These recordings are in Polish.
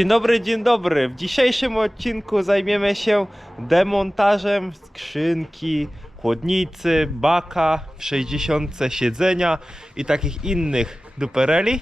Dzień dobry, dzień dobry. W dzisiejszym odcinku zajmiemy się demontażem skrzynki, chłodnicy, baka, w 60 siedzenia i takich innych dupereli,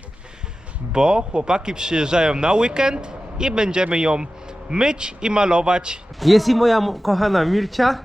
bo chłopaki przyjeżdżają na weekend i będziemy ją myć i malować. Jest i moja kochana Mircia.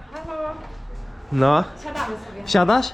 No, siadamy sobie. siadasz?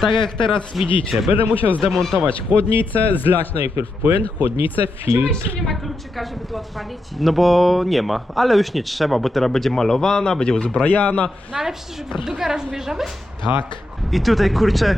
Tak jak teraz widzicie, będę musiał zdemontować chłodnicę, zlać najpierw płyn, chłodnicę, Czemu filtr. jeszcze nie ma kluczyka, żeby tu odpalić? No bo nie ma, ale już nie trzeba, bo teraz będzie malowana, będzie uzbrajana. No ale przecież do garażu wjeżdżamy? Tak. I tutaj kurczę,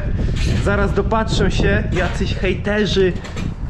zaraz dopatrzą się jacyś hejterzy.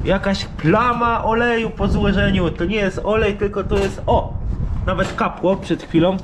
Jakaś plama oleju po złożeniu. To nie jest olej, tylko to jest. O! Nawet kapło przed chwilą.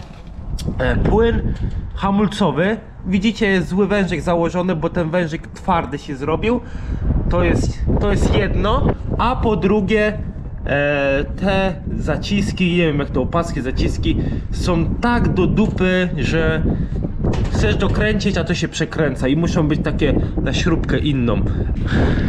E, płyn hamulcowy. Widzicie, jest zły wężyk założony, bo ten wężyk twardy się zrobił. To jest, to jest jedno. A po drugie, e, te zaciski, nie wiem jak to opaski, zaciski są tak do dupy, że chcesz dokręcić, a to się przekręca i muszą być takie na śrubkę inną.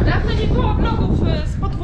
Dawno nie było vlogów z podwórka.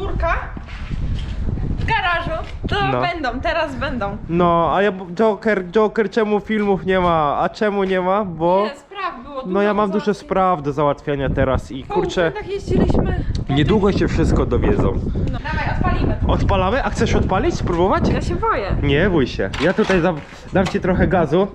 Garażu. To No. będą, teraz będą. No, a ja Joker, Joker, czemu filmów nie ma? A czemu nie ma? Bo Ile spraw było dużo no ja mam dużo spraw do załatwiania teraz i kurczę, weekendach jeździliśmy. niedługo się wszystko dowiedzą. No. Dawaj, odpalimy. Odpalamy? A chcesz odpalić? Spróbować? Ja się boję. Nie bój się. Ja tutaj dam, dam ci trochę gazu.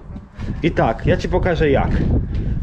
I tak, ja ci pokażę jak.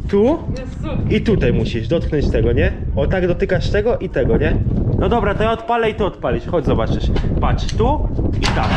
Tu Jezu. i tutaj musisz dotknąć tego, nie? O tak dotykasz tego i tego, nie? No dobra, to ja odpalę i ty odpalisz. Chodź zobaczysz. Patrz, tu i tak.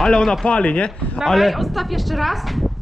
Ale ona pali, nie? Dawaj, Ale odstaw jeszcze raz.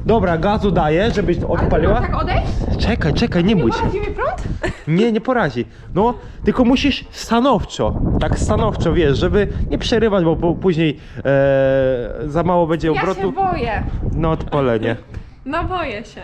dobra, gazu daję, żebyś Ale odpaliła. mam tak odejść? Czekaj, czekaj, nie bój się. poradzi mi prąd? Nie, nie porazi. No, tylko musisz stanowczo, tak stanowczo, wiesz, żeby nie przerywać, bo, bo później e, za mało będzie Ja się boję. No, odpalenie. No boję się.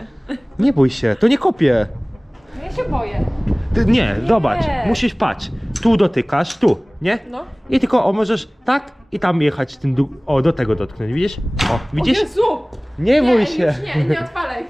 Nie bój się, to nie kopie. Ja się boję. Ty, nie, zobacz, musisz patrz. Tu dotykasz, tu, nie? No. I tylko, o, możesz tak i tam jechać tym, du- o, do tego dotknąć, widzisz? O, widzisz? O Jezu! Nie bój się. Już nie, nie odpalaj.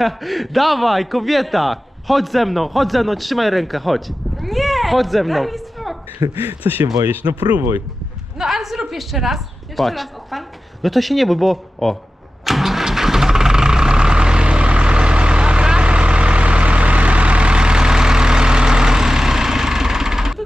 Dawaj, kobieta! Chodź ze mną, chodź ze mną, trzymaj rękę, chodź. Nie! Chodź ze mną. Daj mi spokój. Co się boisz? No próbuj. No ale zrób jeszcze raz. Jeszcze Patrz. raz odpal. No to się nie bój, bo, o,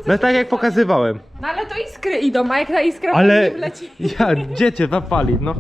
No tak jak pokazywałem. No ale to iskry idą, a jak ta iskra Ale wleci. ja, dziecię zapali, no.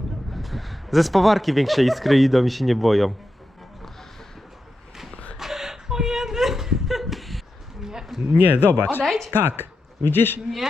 Ze spowarki większe iskry idą i się nie boją. O jedy. Nie. Nie, zobacz. Odejdź? Tak. Widzisz? Nie.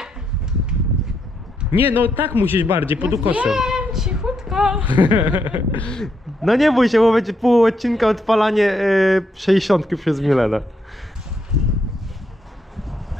Nie, no tak musisz bardziej, pod ukosem. Wiem, cichutko. No nie bój się, bo będzie pół odcinka odpalanie yy, 60 przez Milena.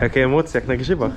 Jakie emocje, jak na grzybach.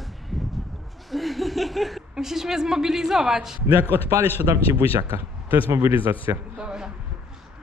Musisz mnie zmobilizować. No jak odpalisz, to dam ci buziaka. To jest mobilizacja. Dobra.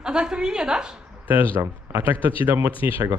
A tak to mi nie dasz? Też dam. A tak to ci dam mocniejszego.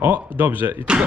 O, dobrze. I tylko...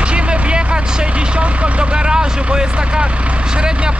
Musimy wjechać 60 do garażu, bo jest taka średnia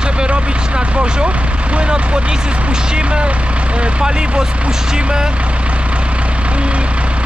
żeby robić na dworzu. Płyn od chłodnicy spuścimy, e, paliwo spuścimy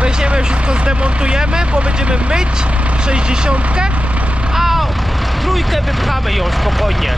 weźmiemy wszystko, zdemontujemy, bo będziemy myć 60, a trójkę wypchamy ją spokojnie.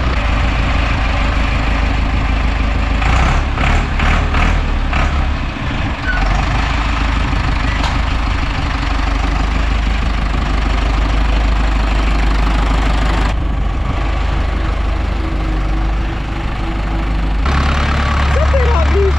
Co ty robisz?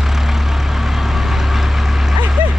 Ej!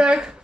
oddech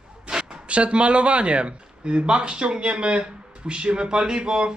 przed malowaniem. Y, Bak ściągniemy, puścimy paliwo.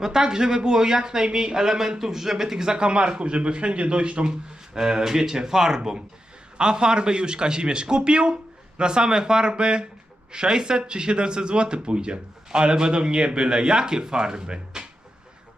No tak, żeby było jak najmniej elementów, żeby tych zakamarków, żeby wszędzie dojść tą, e, wiecie, farbą. A farby już Kazimierz kupił. Na same farby 600 czy 700 zł pójdzie. Ale będą nie byle jakie farby.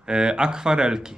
E, akwarelki.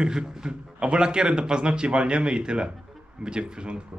Albo lakierem do paznokci walniemy i tyle. Będzie w porządku.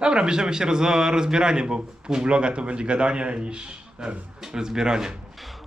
Dobra, bierzemy się roz, rozbieranie, bo pół vloga to będzie gadanie niż ten, rozbieranie.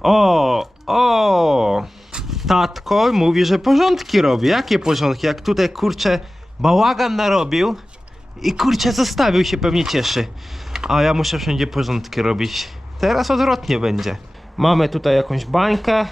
O, o! Tatko mówi, że porządki robi. Jakie porządki? Jak tutaj kurczę bałagan narobił i kurczę zostawił się pewnie cieszy. A ja muszę wszędzie porządki robić. Teraz odwrotnie będzie. Mamy tutaj jakąś bańkę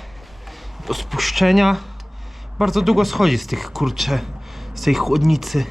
do spuszczenia. Bardzo długo schodzi z tych kurcze, z tej chłodnicy.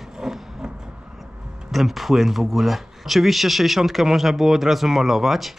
Ten płyn w ogóle. Oczywiście 60 można było od razu malować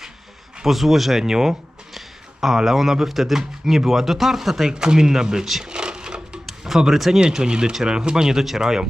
po złożeniu, ale ona by wtedy nie była dotarta tak jak powinna być. W fabryce nie wiem czy oni docierają, chyba nie docierają.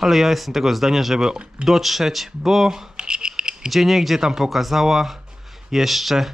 Ale ja jestem tego zdania, żeby dotrzeć, bo gdzie niegdzie tam pokazała jeszcze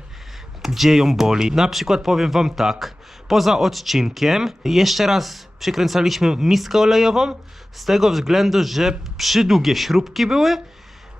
gdzie ją boli. Na przykład powiem wam tak. Poza odcinkiem jeszcze raz przykręcaliśmy miskę olejową z tego względu, że przydługie śrubki były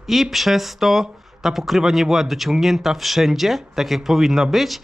i przez to ta pokrywa nie była dociągnięta wszędzie, tak jak powinna być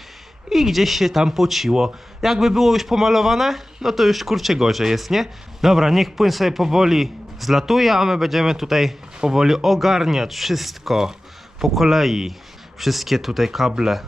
i gdzieś się tam pociło. Jakby było już pomalowane, no to już kurczę gorzej jest, nie? Dobra, niech płyn sobie powoli zlatuje, a my będziemy tutaj powoli ogarniać wszystko po kolei. Wszystkie tutaj kable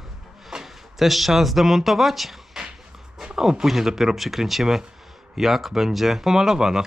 też trzeba zdemontować, bo później dopiero przykręcimy jak będzie pomalowana.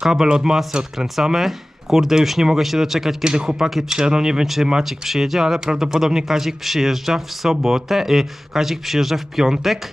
Kabel od masy odkręcamy. Kurde, już nie mogę się doczekać, kiedy chłopaki przyjadą. Nie wiem, czy Maciek przyjedzie, ale prawdopodobnie Kazik przyjeżdża w sobotę. Y, Kazik przyjeżdża w piątek.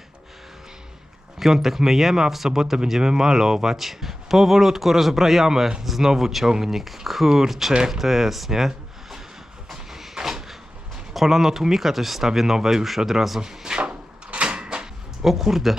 Piątek myjemy, a w sobotę będziemy malować. Powolutku rozbrajamy znowu ciągnik. Kurczę, jak to jest, nie? Kolano tłumika też stawię nowe już od razu. O kurde.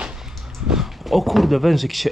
O kurde, wężyk się...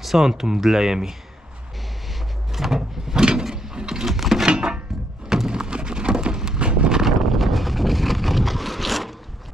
Co on tu mdleje mi?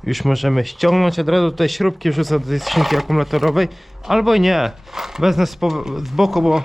Już możemy ściągnąć od razu tutaj śrubki wrzucę do tej skrzynki akumulatorowej. Albo nie. Wezmę z, z boku, bo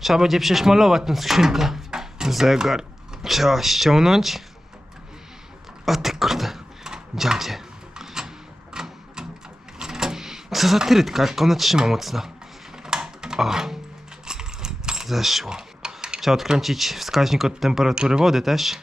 trzeba będzie przecież tę skrzynkę. Zegar trzeba ściągnąć. O ty kurde. Dziadzie. Co za trytka, jak ona trzyma mocno. O. Zeszło. Trzeba odkręcić wskaźnik od temperatury wody też.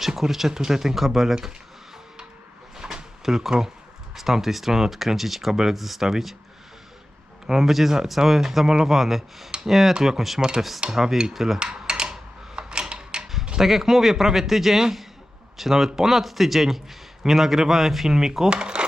Czy kurczę tutaj ten kabelek tylko z tamtej strony odkręcić i kabelek zostawić. On będzie za, cały zamalowany. Nie, tu jakąś szmatę wstawię i tyle. Tak jak mówię, prawie tydzień, czy nawet ponad tydzień nie nagrywałem filmików.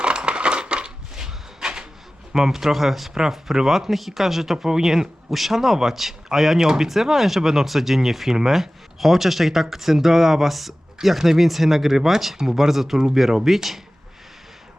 Mam trochę spraw prywatnych i każdy to powinien uszanować. A ja nie obiecywałem, że będą codziennie filmy. Chociaż i tak dla was jak najwięcej nagrywać, bo bardzo to lubię robić.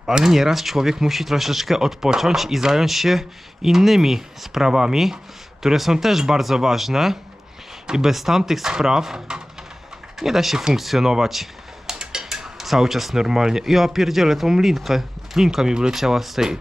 Ale nieraz człowiek musi troszeczkę odpocząć i zająć się innymi sprawami, które są też bardzo ważne. I bez tamtych spraw nie da się funkcjonować cały czas normalnie. Ja pierdzielę tą linkę. Linka mi wyleciała z tej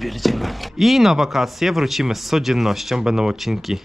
pierdzielę. I na wakacje wrócimy z codziennością. Będą odcinki,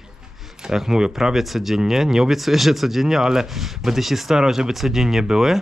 tak jak mówię, prawie codziennie. Nie obiecuję, że codziennie, ale będę się starał, żeby codziennie były.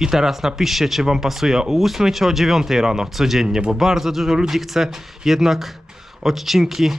I teraz napiszcie, czy wam pasuje o 8 czy o 9 rano codziennie, bo bardzo dużo ludzi chce jednak odcinki,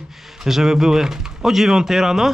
żeby były o 9 rano,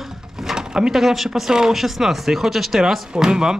a mi tak zawsze pasowało o 16. Chociaż teraz powiem wam,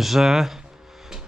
że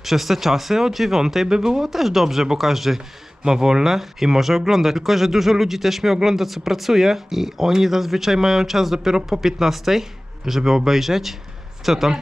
przez te czasy o 9 by było też dobrze, bo każdy ma wolne i może oglądać. Tylko, że dużo ludzi też mnie ogląda, co pracuje i oni zazwyczaj mają czas dopiero po 15, żeby obejrzeć. Co tam?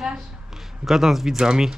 Gadam z widzami.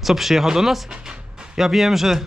Co przyjechał do nas? Ja wiem, że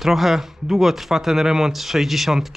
trochę długo trwa ten remont 60,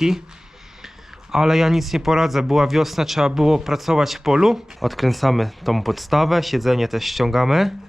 ale ja nic nie poradzę. Była wiosna, trzeba było pracować w polu. Odkręcamy tą podstawę, siedzenie też ściągamy.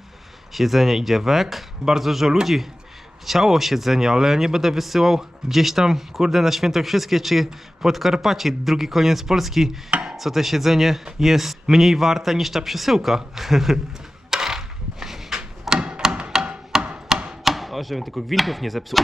Siedzenie idzie wek. Bardzo dużo ludzi Ciało siedzenie, ale nie będę wysyłał gdzieś tam, kurde, na Świętokrzyskie czy Podkarpacie, drugi koniec Polski, co te siedzenie jest mniej warte niż ta przesyłka. o, żebym tylko gwintów nie zepsuł.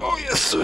O Jezu,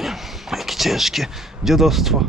jakie ciężkie dziadostwo.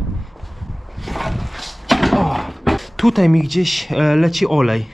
Tutaj mi gdzieś e, leci olej.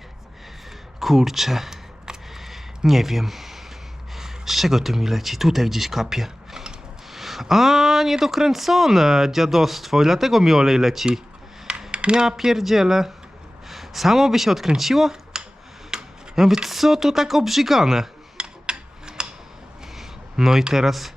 Kurczę. Nie wiem. Z czego to mi leci? Tutaj gdzieś kapie. A, niedokręcone dziadostwo, i dlatego mi olej leci. Ja pierdzielę. Samo by się odkręciło? Ja mówię, co to tak obrzygane? No i teraz,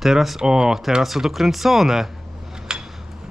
teraz, o, teraz to dokręcone.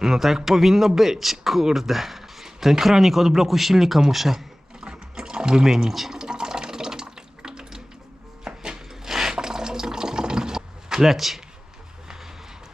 No tak powinno być, kurde. Ten kranik od bloku silnika muszę wymienić. Leci.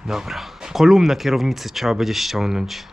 Dobra. Kolumnę kierownicy trzeba będzie ściągnąć.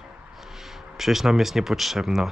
Przecież nam jest niepotrzebna.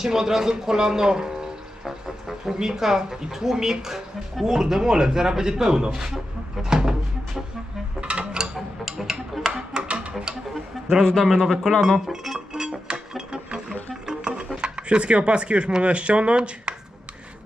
Odkręcimy od razu kolano tłumika i tłumik. Kurde molek, zaraz będzie pełno. Od razu damy nowe kolano. Wszystkie opaski już można ściągnąć.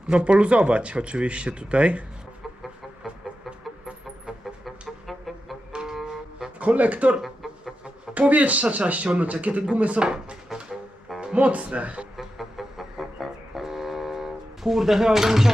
No poluzować oczywiście tutaj. Kolektor powietrza trzeba ściągnąć, jakie te gumy są mocne. Kurde, chyba będę musiał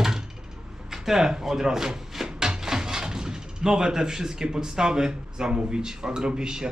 te od razu. Nowe te wszystkie podstawy zamówić w agrobisie.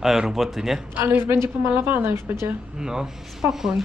Ale roboty, nie? Ale już będzie pomalowane, już będzie No. spokój.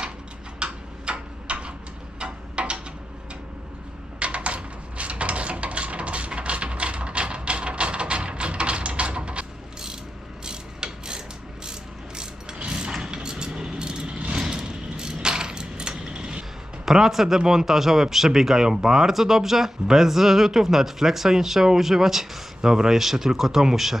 Prace demontażowe przebiegają bardzo dobrze, bez zarzutów, nawet flexa nie trzeba używać. Dobra, jeszcze tylko to muszę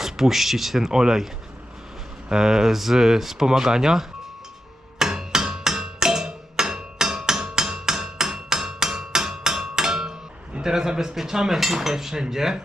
spuścić, ten olej e, z wspomagania. I teraz zabezpieczamy tutaj wszędzie.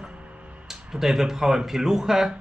Tutaj wepchałem pieluchę,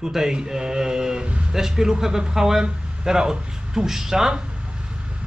tutaj e, też pieluchę wepchałem. Teraz odtłuszczam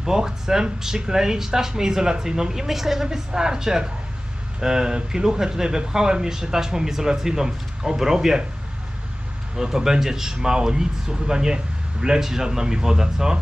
bo chcę przykleić taśmę izolacyjną i myślę, że wystarczy jak e, pieluchę tutaj wepchałem jeszcze taśmą izolacyjną obrobię no to będzie trzymało nic tu chyba nie wleci żadna mi woda, co?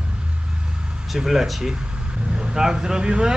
czy wleci? No tak zrobimy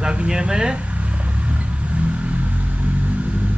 zagniemy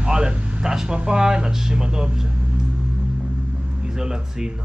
ale taśma fajna, trzyma dobrze izolacyjna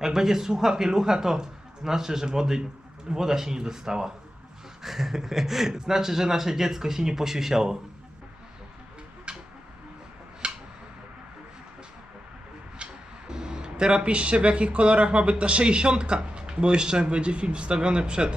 jak będzie sucha pielucha, to znaczy, że wody, woda się nie dostała. znaczy, że nasze dziecko się nie posiusiało. Teraz piszcie w jakich kolorach ma być ta 60, bo jeszcze będzie film wstawiony przed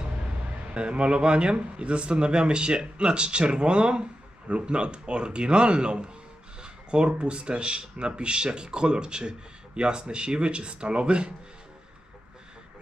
e, malowaniem i zastanawiamy się nad czerwoną lub nad oryginalną. Korpus też napiszcie jaki kolor, czy jasny siwy, czy stalowy.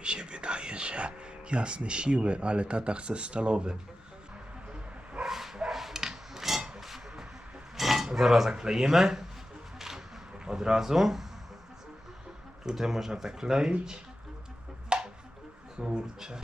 Mi się wydaje, że jasne siły, ale tata chce stalowy. Zaraz zakleimy. Od razu. Tutaj można tak kleić. Kurczę.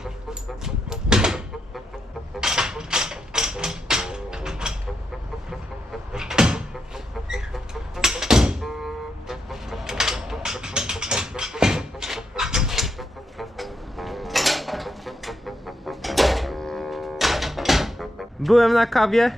Byłem na kawie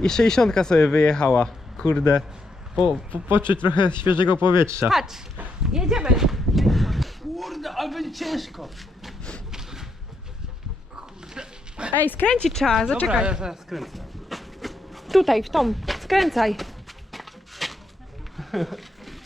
i 60 sobie wyjechała. Kurde. Po, po, poczuć trochę świeżego powietrza. Patrz, jedziemy. Kurde, ale będzie ciężko. Ej, skręcić trzeba, zaczekaj. ja zaraz skręcę. Tutaj, w tą. Skręcaj.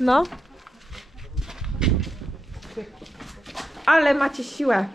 No. Ale macie siłę.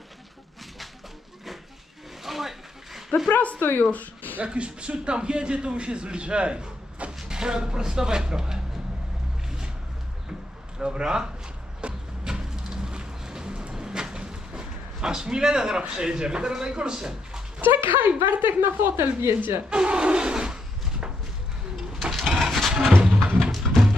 Wyprostuj już. Jak już przód tam jedzie, to mu się zbliżej. Trzeba go prostować trochę. Dobra. Aż Milenę zaraz przejedziemy, teraz najgorsze. Czekaj, Bartek na fotel wjedzie.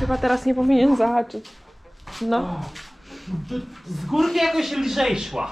Chyba teraz nie powinien zahaczyć. No. Z górki jakoś lżej szła.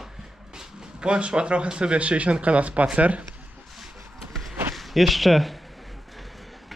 Poszła trochę sobie 60 na spacer. Jeszcze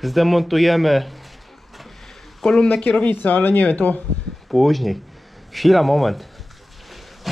zdemontujemy kolumnę kierownicy, ale nie wiem, to później. Chwila, moment.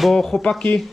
Bo chłopaki,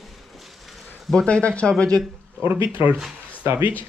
bo tak i tak trzeba będzie orbitrol stawić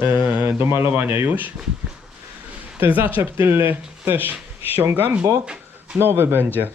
e, do malowania już. Ten zaczep tylny też ściągam, bo nowy będzie.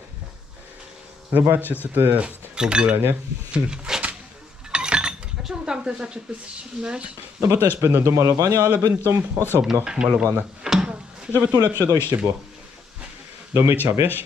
Zobaczcie co to jest w ogóle, nie? A czemu tam te zaczepy ściągnąłeś? No bo też będą do malowania, ale będą osobno malowane. Żeby tu lepsze dojście było. Do mycia, wiesz?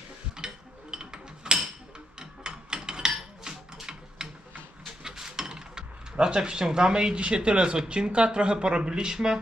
Raczek ściągamy i dzisiaj tyle z odcinka. Trochę porobiliśmy.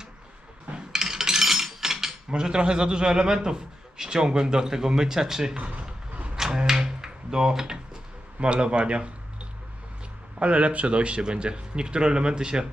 Może trochę za dużo elementów ściągłem do tego mycia, czy e, do malowania. Ale lepsze dojście będzie. Niektóre elementy się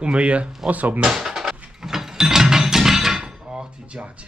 umyję osobno. O ty dziadzie.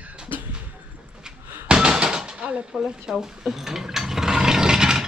Ale poleciał.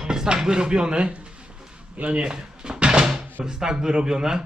On jest tak wyrobiony. Ja nie wiem. To jest tak wyrobione,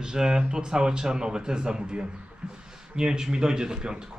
że to całe trzeba nowe. Też zamówiłem. Nie wiem czy mi dojdzie do piątku.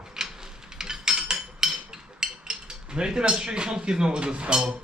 No i tyle z 60 znowu zostało.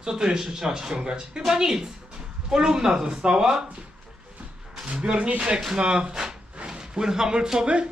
Co tu jeszcze trzeba ściągać? Chyba nic. Kolumna została. Zbiorniczek na płyn hamulcowy.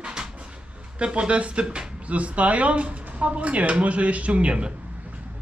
Te podesty zostają. Albo nie wiem, może je ściągniemy.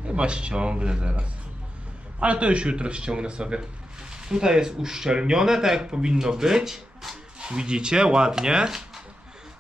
Chyba ściągnę zaraz. Ale to już jutro ściągnę sobie. Tutaj jest uszczelnione, tak jak powinno być. Widzicie, ładnie.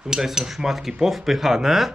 Tutaj są szmatki powpychane.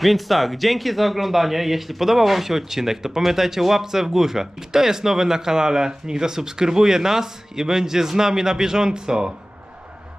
Więc tak, dzięki za oglądanie. Jeśli podobał Wam się odcinek, to pamiętajcie łapce w górze. I Kto jest nowy na kanale, niech zasubskrybuje nas i będzie z nami na bieżąco.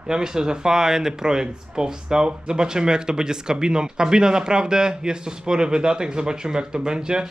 Ja myślę, że fajny projekt powstał. Zobaczymy jak to będzie z kabiną. Kabina naprawdę jest to spory wydatek, zobaczymy jak to będzie.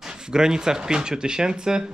W granicach 5000.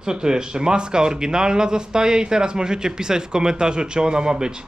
Co tu jeszcze? Maska oryginalna zostaje i teraz możecie pisać w komentarzu czy ona ma być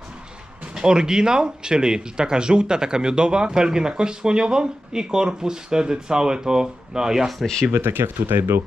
oryginał, czyli taka żółta, taka miodowa, felgi na kość słoniową i korpus wtedy całe to na jasny siwy, tak jak tutaj był.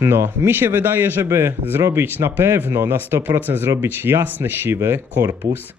No, mi się wydaje, żeby zrobić na pewno, na 100% zrobić jasny siwy korpus,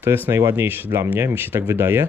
to jest najładniejszy dla mnie, mi się tak wydaje.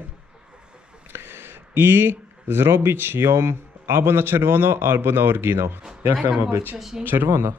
I zrobić ją albo na czerwono, albo na oryginał. Jaka Jaka ma była być? wcześniej? Czerwona.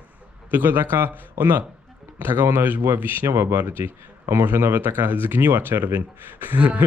Tylko taka, ona, taka ona już była wiśniowa bardziej. A może nawet taka zgniła czerwień.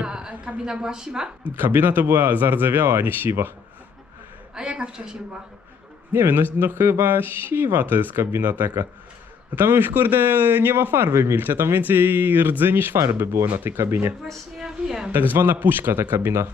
A kabina była siwa? Kabina to była zardzewiała, a nie siwa. A jaka wcześniej była? Nie wiem, no, no chyba siwa to jest kabina taka. No Tam już kurde nie ma farby milcia, tam więcej rdzy niż farby było na tej kabinie. No właśnie ja wiem. Tak zwana puszka ta kabina.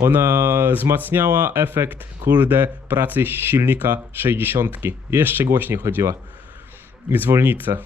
Ona wzmacniała efekt kurde pracy silnika 60. Jeszcze głośniej chodziła. I zwolnicę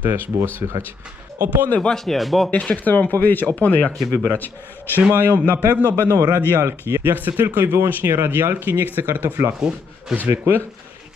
też było słychać. Opony właśnie, bo jeszcze chcę wam powiedzieć opony jakie wybrać. Czy mają, na pewno będą radialki. Ja chcę tylko i wyłącznie radialki, nie chcę kartoflaków zwykłych.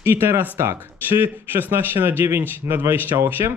I teraz tak, czy 16 na 9 na 28,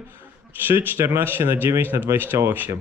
czy 14 na 9 na 28.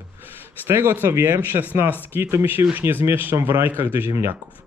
Z tego co wiem, 16 to mi się już nie zmieszczą w rajkach do ziemniaków.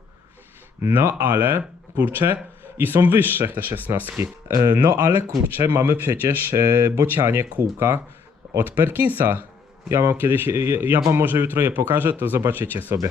No ale, kurczę, i są wyższe te szesnastki. E, No ale kurczę, mamy przecież e, bocianie kółka od Perkinsa. Ja mam kiedyś, ja wam może jutro je pokażę, to zobaczycie sobie.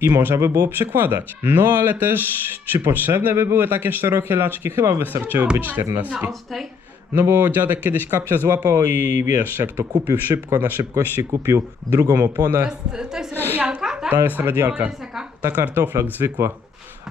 I można by było przekładać. No ale też, czy potrzebne by były takie szerokie laczki? Chyba wystarczyłyby czternastki. od tej? No bo dziadek kiedyś kapcia złapał i wiesz, jak to kupił szybko, na szybkości kupił drugą To oponę. jest, to jest radialka, tak? To jest A radialka. to jest jaka? Ta kartoflak zwykła,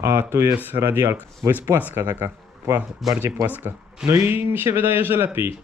a tu jest radialka, bo jest płaska taka, pła, bardziej płaska. No i mi się wydaje, że lepiej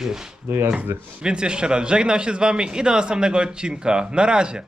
jest do jazdy. Więc jeszcze raz żegnam się z wami i do następnego odcinka. Na razie!